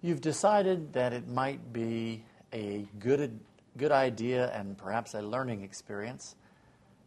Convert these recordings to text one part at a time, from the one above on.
You've decided that it might be a good, good idea and perhaps a learning experience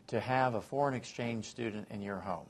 to have a foreign exchange student in your home.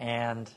And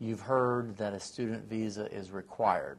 you've heard that a student visa is required,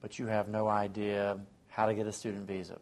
but you have no idea how to get a student visa.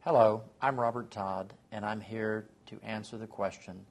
Hello, I'm Robert Todd, and I'm here to answer the question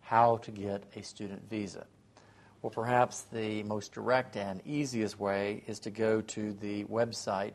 how to get a student visa. Well, perhaps the most direct and easiest way is to go to the website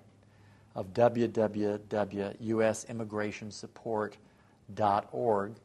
of www.usimmigrationsupport.org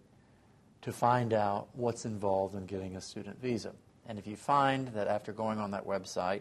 to find out what's involved in getting a student visa. And if you find that after going on that website,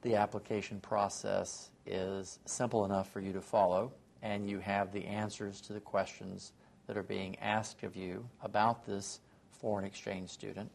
the application process is simple enough for you to follow, and you have the answers to the questions that are being asked of you about this foreign exchange student,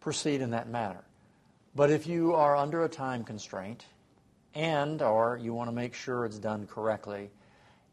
proceed in that manner. But if you are under a time constraint and or you want to make sure it's done correctly,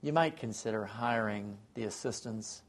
you might consider hiring the assistance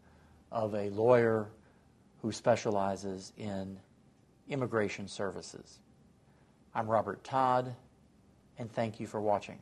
of a lawyer who specializes in immigration services. I'm Robert Todd, and thank you for watching.